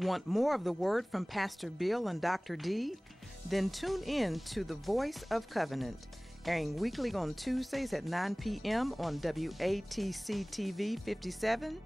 Want more of the word from Pastor Bill and Dr. D? Then tune in to The Voice of Covenant, airing weekly on Tuesdays at 9 p.m. on WATC TV 57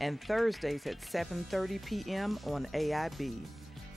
and Thursdays at 7:30 p.m. on AIB.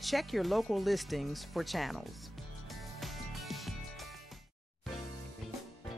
Check your local listings for channels.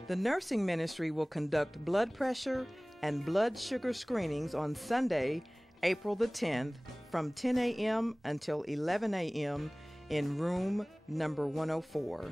The nursing ministry will conduct blood pressure and blood sugar screenings on Sunday, April the 10th from 10 a.m. until 11 a.m. in room number 104.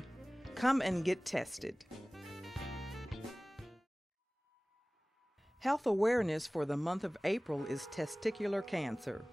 Come and get tested. Health awareness for the month of April is testicular cancer.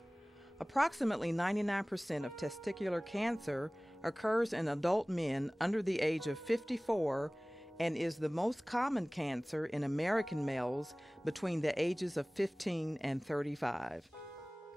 Approximately 99% of testicular cancer occurs in adult men under the age of 54 and is the most common cancer in American males between the ages of 15 and 35.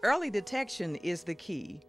Early detection is the key.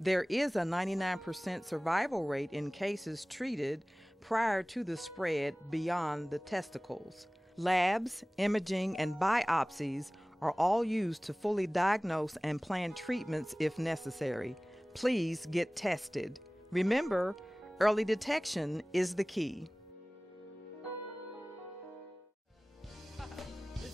There is a 99% survival rate in cases treated prior to the spread beyond the testicles. Labs, imaging, and biopsies are all used to fully diagnose and plan treatments if necessary. Please get tested. Remember, early detection is the key.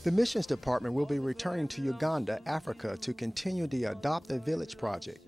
The Missions Department will be returning to Uganda, Africa to continue the Adopt a Village project.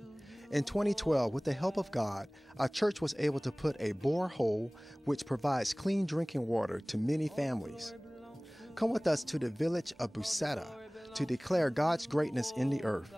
In 2012, with the help of God, our church was able to put a borehole which provides clean drinking water to many families. Come with us to the village of Busetta to declare God's greatness in the earth.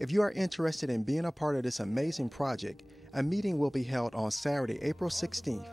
If you are interested in being a part of this amazing project, a meeting will be held on Saturday, April 16th.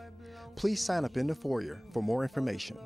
Please sign up in the foyer for more information.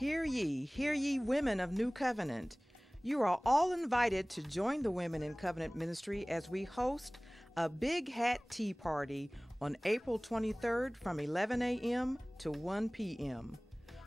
Hear ye, hear ye, women of New Covenant. You are all invited to join the Women in Covenant Ministry as we host a Big Hat Tea Party on April 23rd from 11 a.m. to 1 p.m.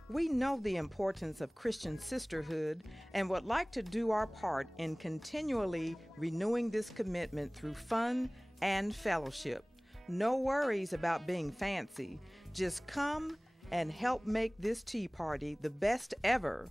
We know the importance of Christian sisterhood and would like to do our part in continually renewing this commitment through fun and fellowship. No worries about being fancy. Just come and help make this tea party the best ever.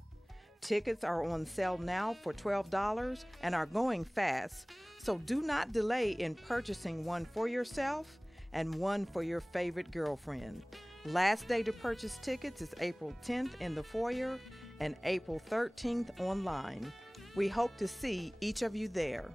Tickets are on sale now for $12 and are going fast, so do not delay in purchasing one for yourself and one for your favorite girlfriend. Last day to purchase tickets is April 10th in the foyer and April 13th online. We hope to see each of you there.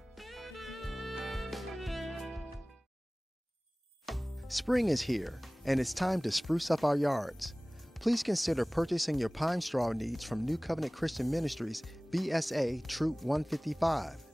Spring is here, and it's time to spruce up our yards. Please consider purchasing your pine straw needs from New Covenant Christian Ministries BSA Troop 155.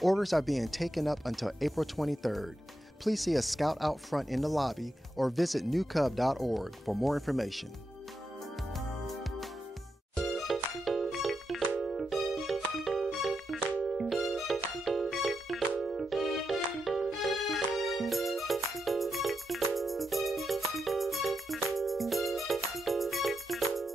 Orders are being taken up until April 23rd. Please see a scout out front in the lobby or visit newcub.org for more information.